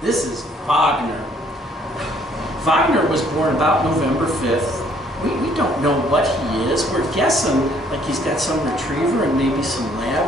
This is Wagner. Wagner was born about November 5th. We, we don't know what he is. We're guessing like he's got some retriever and maybe some lab,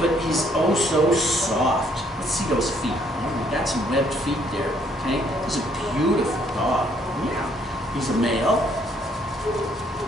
but he's oh so soft. Let's see those feet. We got some webbed feet there. Okay, he's a beautiful dog. Yeah, he's a male.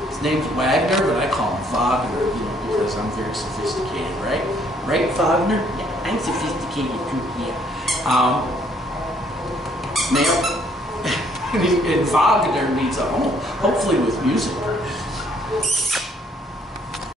His name's Wagner, but I call him Wagner, you know, because I'm very sophisticated, right? Right, Wagner? Yeah, I'm sophisticated too. Yeah. Um, male. and Wagner needs a home, hopefully with music.